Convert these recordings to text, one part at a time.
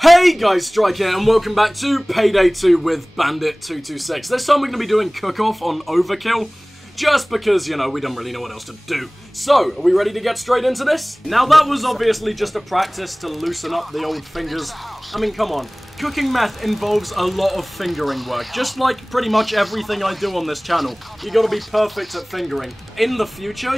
Hey guys, Strike here, and welcome back to Payday 2 with Bandit226. This time we're going to be doing Cook-Off on Overkill, just because, you know, we don't really know what else to do. So, are we ready to get straight into this? Now that was obviously just a practice to loosen up the old fingers. I mean, come on. Cooking meth involves a lot of fingering work, just like pretty much everything I do on this channel. You gotta be perfect at fingering. In the future,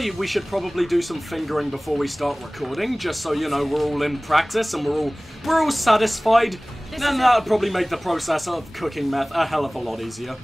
we should probably do some fingering before we start recording, just so, you know, we're all in practice and we're all, we're all satisfied. Then that would probably make the process of cooking meth a hell of a lot easier.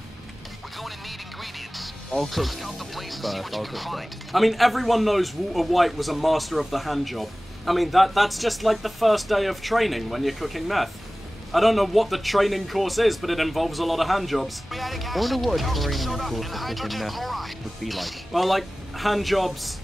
We're going to need ingredients. I'll cook Scout the place and see first, what I'll you can cook find. I mean, everyone knows Walter White was a master of the hand job. I mean, that that's just like the first day of training when you're cooking meth. I don't know what the training course is, but it involves a lot of hand jobs. I wonder what a training course for cooking meth would be like. Well, like, hand jobs,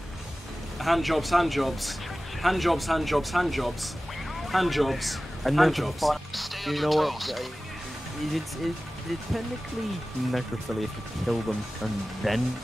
hand jobs, hand jobs, hand jobs, hand jobs, hand jobs, hand jobs, And hand jobs. fi- You know what? uh, Is it, is it technically necrophilia if you kill them and then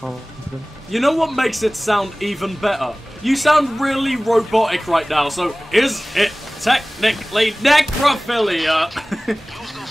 them? You know what makes it sound even better? You sound really robotic right now, so is it technically necrophilia?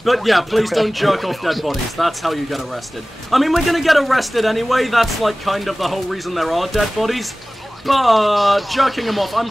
but yeah, please don't jerk off dead bodies. That's how you get arrested. I mean, we're gonna get arrested anyway. That's like kind of the whole reason there are dead bodies. But jerking him off, I'm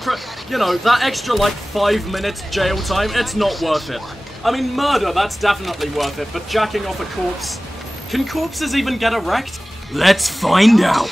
you know, that extra like five minutes jail time, it's not worth it. I mean, murder, that's definitely worth it, but jacking off a corpse. Can corpses even get erect? Let's find out.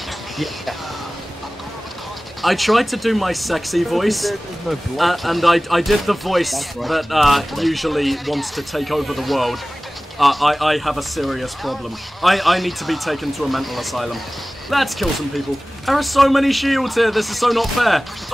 I tried to do my sexy voice, uh, and I, I did the voice that uh, usually wants to take over the world. Uh, I, I have a serious problem. I, I need to be taken to a mental asylum. Let's kill some people. There are so many shields here, this is so not fair.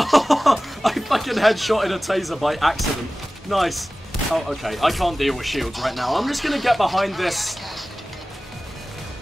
I fucking headshotted a taser by accident. Nice. Oh, okay, I can't deal with shields right now. I'm just gonna get behind this...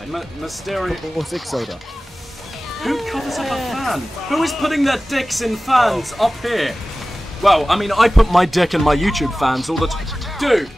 My- mysterious... or six soda. Who covers up a fan? Who is putting their dicks in fans up here? Well, I mean, I put my dick in my YouTube fans all the time. Dude,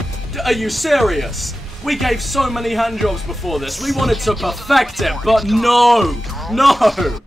are you serious? We gave so many handjobs before this. We wanted to perfect it, but no! No!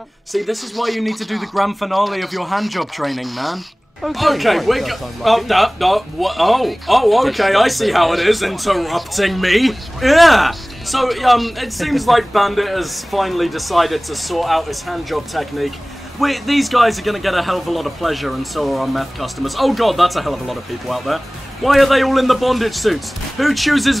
See, this is why you need to do the grand finale of your handjob training, man. Okay, right, we're go- oh, no, no, what, oh, oh, okay, I see how it is, interrupting me. Yeah. So, um, it seems like Bandit has finally decided to sort out his handjob technique. We, these guys are gonna get a hell of a lot of pleasure, and so are our meth customers. Oh god, that's a hell of a lot of people out there. Why are they all in the bondage suits? Who chooses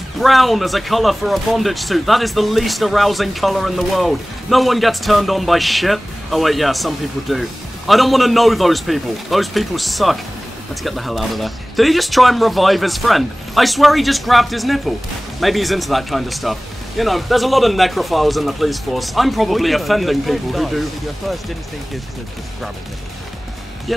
brown as a colour for a bondage suit? That is the least arousing colour in the world. No one gets turned on by shit. Oh wait, yeah, some people do. I don't want to know those people. Those people suck. Let's get the hell out of there. Did he just try and revive his friend? I swear he just grabbed his nipple. Maybe he's into that kind of stuff. You know, there's a lot of necrophiles in the police force. I'm probably Well, you know, offending people who do. so Your first instinct is to just grab it. You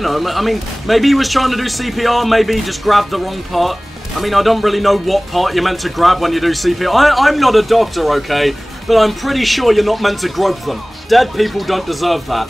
know, I mean, maybe he was trying to do CPR, maybe he just grabbed the wrong part. I mean, I don't really know what part you're meant to grab when you do CPR. I, I'm not a doctor, okay? But I'm pretty sure you're not meant to grope them. Dead people don't deserve that.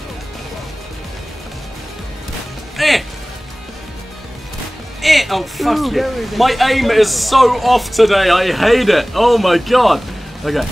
Eh! Eh! Oh, fuck Ooh, you. there is a My aim is so off today, I hate it. Oh my god. Okay.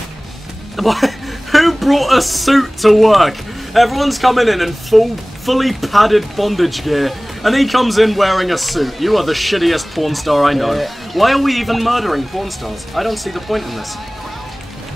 Who brought a suit to work? Everyone's coming in in full, fully padded bondage gear, and he comes in wearing a suit. You are the shittiest porn star I know. Yeah. Why are we even murdering porn stars? I don't see the point in this.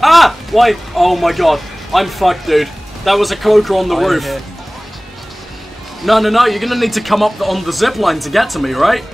Ah! Why? Oh my god. I'm fucked, dude. That was a cloaker on the I'm roof. here. No, no, no. You're gonna need to come up on the zip line to get to me, right?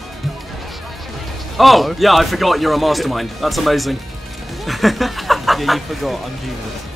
Oh, No. yeah. I forgot you're a mastermind. That's amazing. Yeah, you forgot. I'm genius.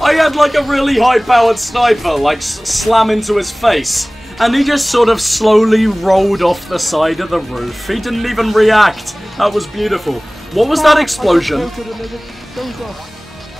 I had like a really high-powered sniper, like s- slam into his face, and he just sort of slowly rolled off the side of the roof. He didn't even react. That was beautiful. What was that explosion?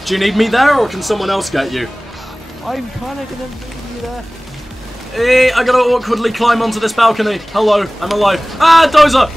Do you need me there, or can someone else get you? I'm kind of gonna leave you there. Eh, I gotta awkwardly climb onto this balcony. Hello, I'm alive. Ah, Dozer!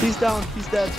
He's down. He's dead.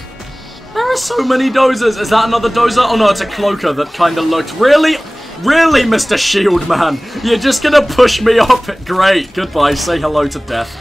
There are so many dozers. Is that another dozer? Oh no, it's a cloaker that kind of looked really, really, Mr. Shield Man. You're just gonna push me off it. Great. Goodbye. Say hello to death.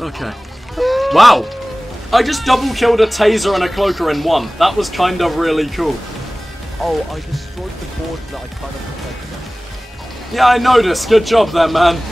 Okay. Wow. I just double killed a taser and a cloaker in one. That was kind of really cool. Oh, I destroyed the board that I kind of protected. Yeah, I noticed. Good job there, man.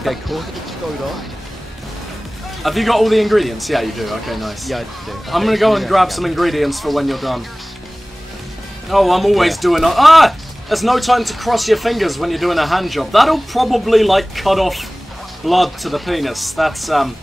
Okay, caustic soda. Have you got all the ingredients? Yeah, you do. Okay, nice. Yeah, I do. I'm gonna go and grab yeah. some ingredients for when you're done. Oh, I'm always Yeah. doing a- Ah! There's no time to cross your fingers when you're doing a hand job. That'll probably, like, cut off blood to the penis. That's, um...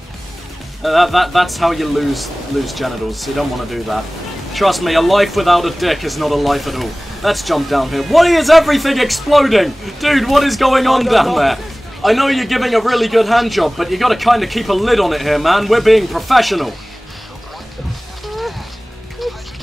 uh, That, that, that's how you lose lose genitals. You don't want to do that. Trust me, a life without a dick is not a life at all. Let's jump down here. Why is everything exploding? Dude, what is going on down no. there? I know you're giving a really good hand job, but you gotta kinda keep a lid on it here, man. We're being professional.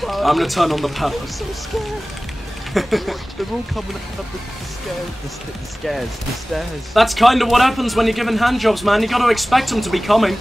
I'm gonna turn on the power. I'm so scared. They're all coming up the stairs, the, st the stairs, the stairs. That's kind of what happens when you're given hand jobs, man. You gotta expect them to be coming.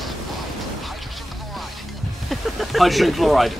Hydrogen chloride.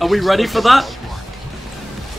Are we ready for that?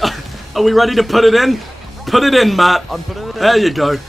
Are we ready to put it in? Put it in, Matt. I'm putting it in. There you go.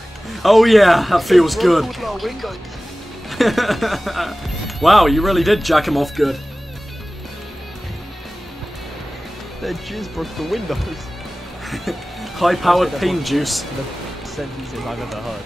Oh yeah, that feels good. Roll down windows. Wow, you really did jack him off good. Their jizz broke the windows. High-powered peen juice. The sentences I've ever heard.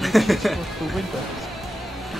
Their jizz broke the windows.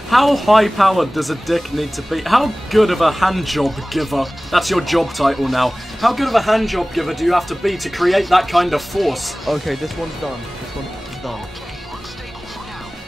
How high-powered does a dick need to be? How good of a hand job giver? That's your job title now. How good of a hand job giver do you have to be to create that kind of force? Okay, this one's done. This one's done.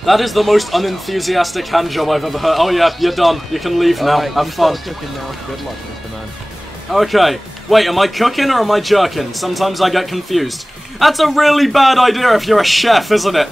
That is the most unenthusiastic hand job I've ever heard. Oh yeah, you're done. You can leave now. Alright, Have fun. now. Good luck, Mr. Man. Okay. Wait, am I cooking or am I jerking? Sometimes I get confused. That's a really bad idea if you're a chef, isn't it?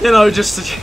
you know, just to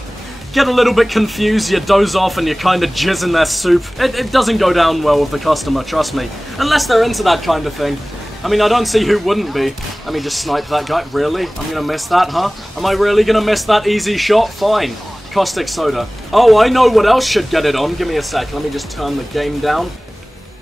get a little bit confused, you doze off and you kind of jizz in their soup. It, it doesn't go down well with the customer, trust me. Unless they're into that kind of thing. I mean, I don't see who wouldn't be. Let me just snipe that guy. Really? I'm gonna miss that, huh? Am I really gonna miss that easy shot? Fine. Caustic soda. Oh, I know what else should get it on. Give me a sec. Let me just turn the game down.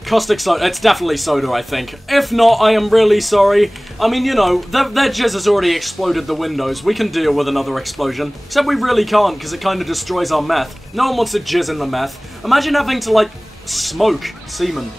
Caustic soda. It's definitely soda, I think. If not, I am really sorry. I mean, you know, their, their jizz has already exploded the windows. We can deal with another explosion. Except we really can't, because it kind of destroys our meth. No one wants to jizz in the meth. Imagine having to, like, smoke semen.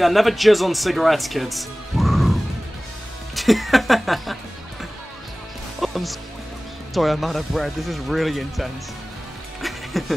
Yeah, never jizz on cigarettes, kids. I'm sorry, I'm out of breath. This is really intense.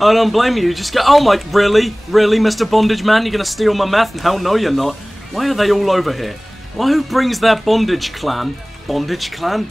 I don't blame you. Just get. Oh my. Really? Really, Mr. Bondage Man? You're gonna steal my meth? Hell no, you're not. Why are they all over here? Why who brings their bondage clan? Bondage clan?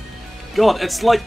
God, it's like.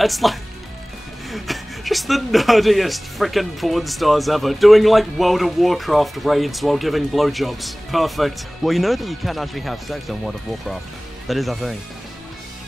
It's like. just the nerdiest freaking porn stars ever. Doing like World of Warcraft raids while giving blowjobs. Perfect. Well, you know that you can actually have sex on World of Warcraft. That is a thing.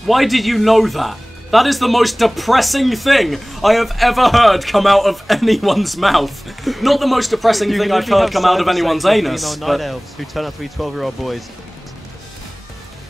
Why did you know that? That is the most depressing thing I have ever heard come out of anyone's mouth. Not the most depressing You thing I've heard come out of anyone's anus. female but- night elves who turn out to be 12-year-old boys.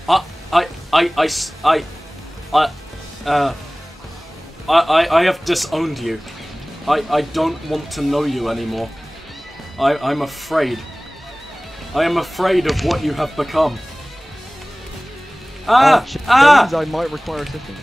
I, I, I, I, s- I, I, uh, I, I, I have disowned you. I, I don't want to know you anymore. I, I'm afraid. I am afraid of what you have become. Ah! Uh, ah! I might require assistance.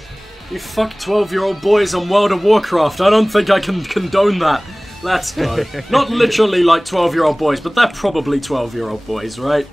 You fuck 12 year old boys on World of Warcraft. I don't think I can condone that. Let's go. Not literally like 12 year old boys, but they're probably 12 year old boys, right?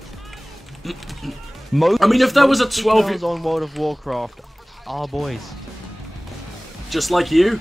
Most, I mean, if there was a most 12 females on World of Warcraft are boys. Just like you.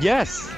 Yes.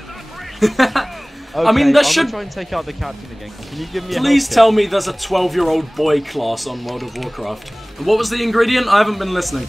I mean, that I'm should- try and take out the captain again. Can you give me Please tell me there's a 12 year old boy class on World of Warcraft. And what was the ingredient? I haven't been listening.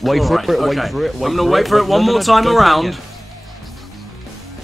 Wait for Alright, it. Wait okay. for it. Wait I'm gonna wait for it one no, no, more no, time don't around.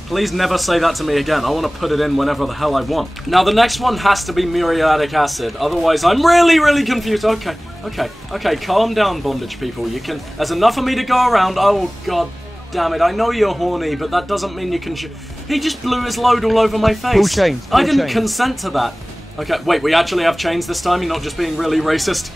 Please never say that to me again. I want to put it in whenever the hell I want. Now, the next one has to be muriatic acid. Otherwise, I'm really, really confused. Okay, okay, okay. Calm down, bondage people. You can. There's enough of me to go around. Oh, god damn it. I know you're horny, but that doesn't mean you can. Sh- he just blew his load all over my face. Pull chains, I didn't chains. consent to that. Okay, wait. We actually have chains this time. You're not just being really racist.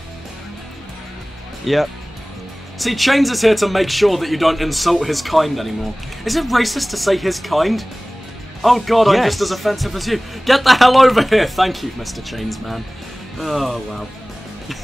Yep. See, Chains is here to make sure that you don't insult his kind anymore. Is it racist to say his kind? Oh god, I'm just as offensive as you. Get the hell over here! Thank you, Mr. Chains, man. Oh, wow.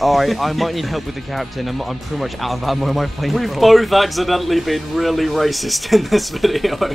Alright, I might need help with the captain. I'm, I'm pretty much out of ammo in my flame. We've both accidentally been really racist in this video.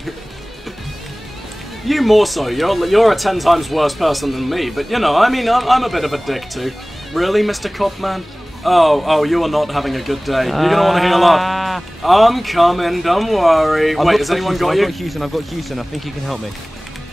You more so. You're you're a ten times worse person than me. But you know, I mean, I'm, I'm a bit of a dick too. Really, Mr. Copman? Oh, oh, you are not having a good day. You're gonna want to heal up. Ah. I'm coming. Don't worry. I've Wait, has anyone Houston, got I've you? got Houston, I've got Houston. I think you can help me.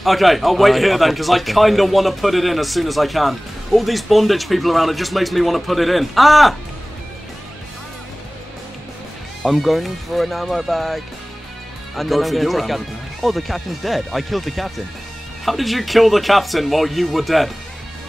Okay, I'll wait I- here I've then, because I kinda want to put it in as soon as I can. All these bondage people around, it just makes me want to put it in. Ah! I'm going for an ammo bag. And Go then for I'm your gonna take ammo out. bag. Oh, the captain's dead. I killed the captain. How did you kill the captain while you were dead?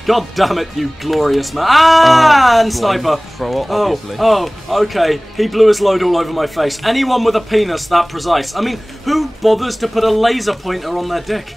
God damn it, you glorious man. Ah! Uh, and sniper. Thrower, Oh, obviously. oh, okay. He blew his load all over my face. Anyone with a penis that precise. I mean, who bothers to put a laser pointer on their dick?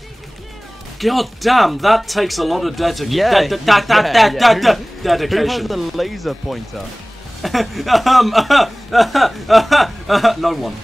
God damn, that takes a lot of dedication. Yeah, de- da- da- yeah, da- yeah. da- da- Who has the laser pointer? Um, no one.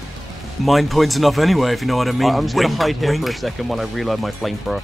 Mine points enough anyway, if you know what I mean. I- I'm just gonna Wink, hide here for a second while I reload my flamethrower.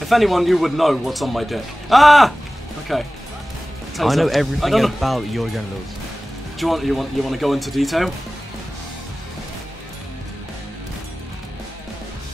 If anyone, you would know what's on my dick. Ah! Okay. I know everything I don't know. about your genitals. Do you want you want you want to go into detail?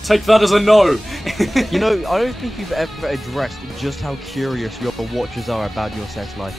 Take that as a no. You know, I don't think you've ever addressed just how curious your watchers are about your sex life.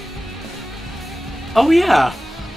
oh yeah,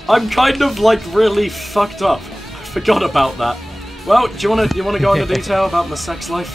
I'm kind of like really fucked up. I forgot about that. Well, do you want to you want to go into detail about my sex life?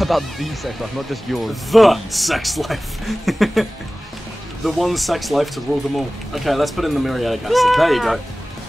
about the sex life, not just yours. The sex life. the one sex life to rule them all. Okay, let's put in the muriatic acid. There you go.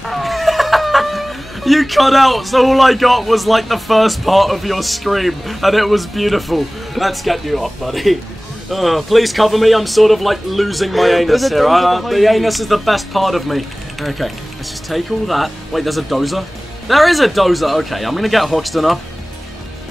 you cut out, so all I got was like the first part of your scream, and it was beautiful. Let's get you up, buddy. Uh, please cover me. I'm sort of like losing my anus There's a here. Uh, the you. anus is the best part of me. Okay, let's just take all that. Wait, there's a dozer. There is a dozer. Okay, I'm gonna get Hoxton up.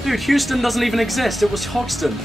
Dude, Houston doesn't even exist. It was Hoxton.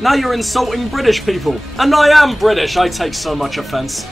Now you're insulting British people. And I am British. I take so much offense.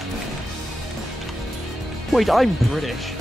Wait, I'm British.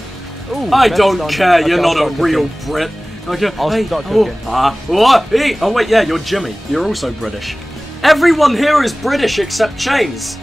Ooh, I don't care. Okay, You're not a real cooking. Brit. Okay. I'll hey, start oh, cooking. ah, what? Hey, oh wait, yeah, you're Jimmy. You're also British. Everyone here is British except Chains.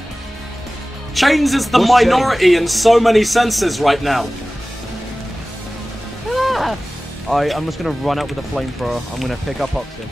Chains is the What's minority in so many senses right now. I, I'm just gonna run out with a flamethrower. I'm gonna pick up Hoxton.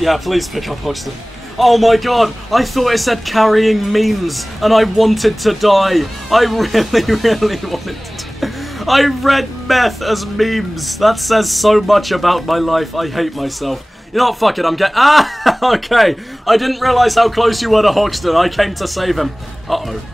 Yeah, please pick up Hoxton. Oh my god, I thought it said carrying memes, and I wanted to die. I really, really wanted to. Die. I read meth as memes. That says so much about my life. I hate myself. You know what? Fuck it. I'm getting. Ah, okay. I didn't realize how close you were to Hoxton. I came to save him. Uh oh.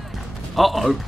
Uh oh.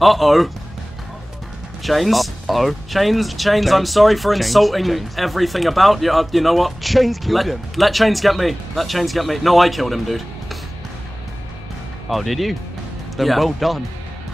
Uh oh. Chains? Uh. Uh oh. Chains. Chains. Chains. I'm sorry for Chains. insulting Chains. everything about you. Uh, you know what? Chains killed Let, him. let Chains get me. Let Chains get me. No, I killed him, dude. Oh, did you? Then Yeah. well done.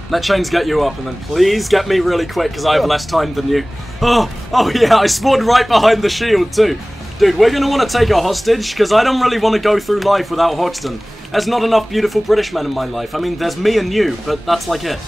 Let Chains get you up, and then please get me really quick, because I have less time than you. Oh, oh yeah, I spawned right behind the shield, too. Dude, we're gonna want to take a hostage, because I don't really want to go through life without Hoxton. There's not enough beautiful British men in my life. I mean, there's me and you, but that's like it.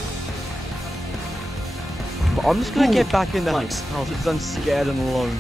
I'm just gonna Ooh, get back in the thanks. house because I'm scared and alone.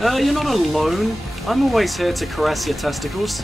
Uh, you're not alone. I'm always here to caress your testicles.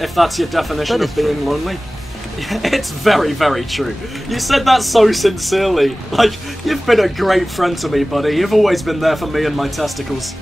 If that's your definition That of being true. lonely. It's very, very true. You said that so sincerely. Like, you've been a great friend to me, buddy. You've always been there for me and my testicles.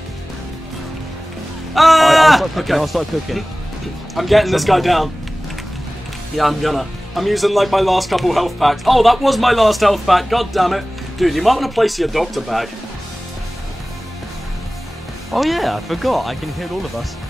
Alright, I'll Ah! start cooking. Okay, I'll start cooking. I'm getting this guy down. Yeah, I'm gonna. I'm using like my last couple health packs. Oh, that was my last health pack. God damn it. Dude, you might want to place your doctor bag. Oh yeah, I forgot. I can heal all of us.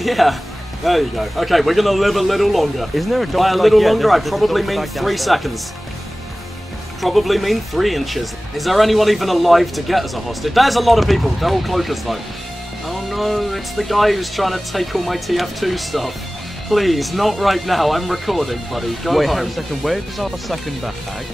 Yeah, there you go. Okay, we're gonna live a little longer. Isn't there a doctor By a little Yeah, longer, there's- I probably mean three seconds. Probably mean three inches. Is there anyone even alive to get as a hostage? There's a lot of people. They're all cloakers though. Oh no, it's the guy who's trying to take all my TF2 stuff. Please, not right now. I'm recording, buddy. Go Wait, home. a second. Where is our second bag?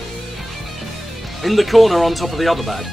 In the corner on top of the other bag.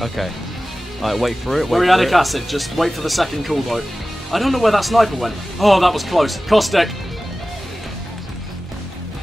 Okay. Alright, wait for it. Wait Muriatic for it. acid. Just wait for the second call though. I don't know where that sniper went. Oh, that was close. Caustic.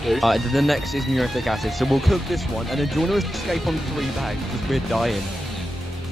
Alright, the next is muriatic acid. So we'll cook this one, and then do you want to escape on three bags because we're dying?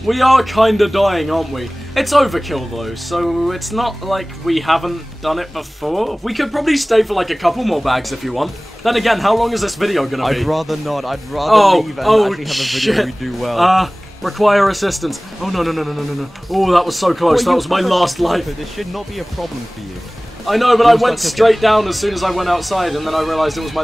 We are kinda dying, aren't we? It's overkill though, so it's not like we haven't done it before. We could probably stay for like a couple more bags if you want. Then again, how long is this video gonna be? I'd rather not. I'd rather Oh, leave and oh, actually have a video shit. we do well. Uh, Require assistance. Oh no no no no no no no. Oh, that was so close. Wait, that was my last life. This should not be a problem for you. I know, but I went straight down as soon as I went outside, and then I realised it was my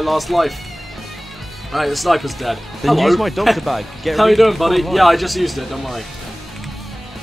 last life. Alright, the sniper's dead. Then Hello. use my doctor bag. Get How you doing, buddy? Yeah, I just used it. Don't worry.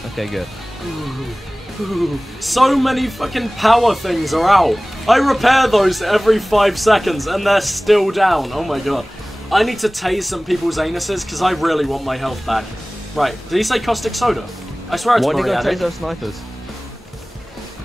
Okay, good. Ooh, so many fucking power things are out. I repair those every five seconds, and they're still down. Oh my god. I need to tase some people's anuses because I really want my health back. Right, did he say caustic soda? I swear it's Why did I take those snipers?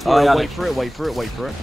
Oh, Muriatic. wait for it, wait for it, wait for it.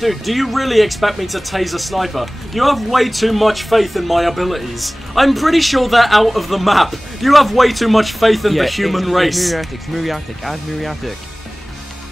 Dude, do you really expect me to tase a sniper? You have way too much faith in my abilities. I'm pretty sure they're out of the map. You have way too much faith in the human it's, race. It's muriatic, muriatic, add muriatic.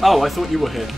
Oh, I thought you were here.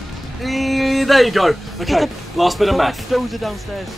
Eh, there you go. Okay, last bit of math. dozer downstairs.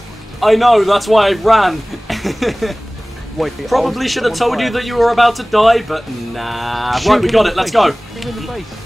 I know, that's why I ran. Wait, Probably should have told you that you were about to die, but nah. Shoot right, we got it, the let's face, go.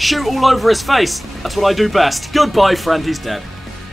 Shoot him in the face. Shoot all over his face. That's what I do best. Goodbye, friend, he's dead.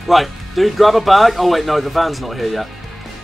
Right, dude, grab a bag. Oh, wait, no, the van's not here yet.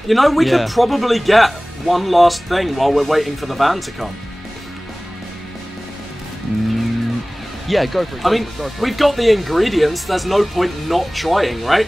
You know, we Yeah. could probably get one last thing while we're waiting for the van to come. Mm, yeah, go for it. I mean, it, go for it. we've got the ingredients. There's no point not trying, right?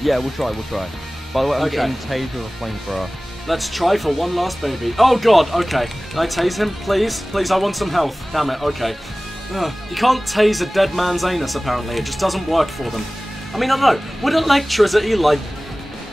Yeah, we'll try, we'll try. By the way, I'm Okay. getting tased with a flamethrower. Let's try for one last baby. Oh god, okay. Can I tase him, please? Please, I want some health. Damn it, okay. Ugh. You can't tase a dead man's anus, apparently. It just doesn't work for them. I mean, I don't know. Would electricity, like...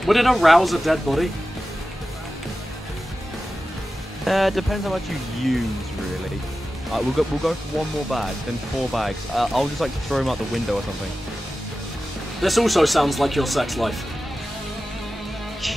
Would it arouse a dead body? Uh, depends how much you use, really. Uh, we'll go, we'll go for one more bag, then four bags. Uh, I'll just like throw them out the window or something. This also sounds like your sex life.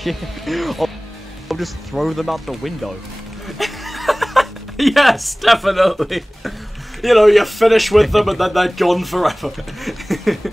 I'll, I'll just throw them out the window. yes, definitely. You know, you finish with them and then they're gone forever.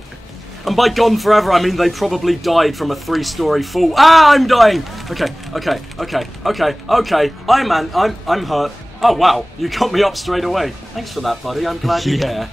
and by gone forever, I mean they probably died from a three-story fall. Ah, I'm dying. Okay, okay, okay, okay, okay. I'm an, I'm, I'm hurt. Oh wow, you got me up straight away. Thanks for that, buddy. I'm glad you Yeah. care.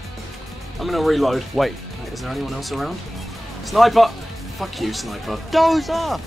I'm gonna reload. Wait. Wait, is there anyone else around? Sniper! Fuck you, sniper. Dozer!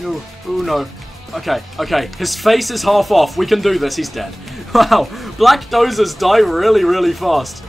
Ooh, ooh no. Okay, okay. His face is half off. We can do this. He's dead. Wow. Black dozers die really, really fast.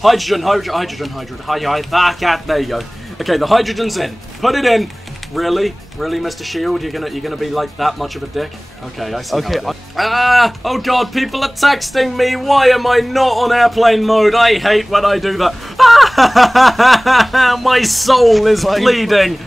Hydrogen, hydrogen, hydrogen, hydrogen, hydrogen. Ah, cat. There you go. Okay, the hydrogen's in. Put it in. Really? Really, Mr. Shield? You're gonna you're gonna be like that much of a dick? Okay, I see. Okay. Ah! Oh god, people are texting me. Why am I not on airplane mode? I hate when I do that. Ah! My soul is bleeding.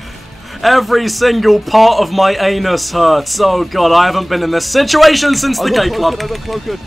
Every single part of my anus hurts. Oh god, I haven't been in this situation since the gay club. I.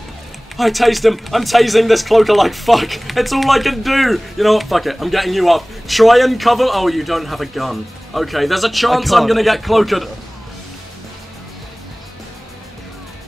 I tased him. I'm tasing this cloaker like fuck. It's all I can do. You know what? Fuck it. I'm getting you up. Try and cover. Oh, you don't have a gun. Okay, there's a chance I'm gonna get cloaked.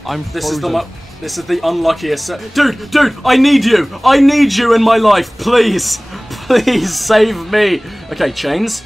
I'm This is the this is the unluckiest. Dude, dude, I need you. I need you in my life. Please, please save me. Okay, chains.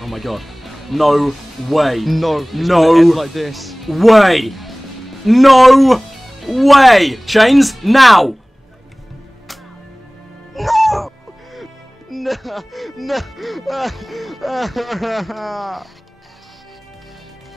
Oh my god. No way. No, No. like this. way. No way. Chains now. No, no. No.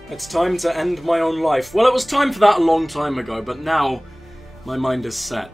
It's time to end my own life. Well, it was time for that a long time ago, but now my mind is set.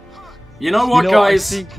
You know what, you know, guys? think-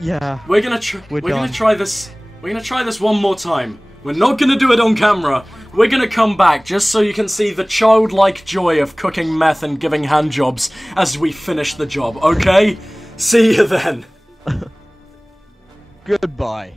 Yeah. We're gonna try. We're, We're gonna try this. We're gonna try this one more time. We're not gonna do it on camera. We're gonna come back just so you can see the childlike joy of cooking meth and giving hand jobs as we finish the job. Okay? see you then. Goodbye.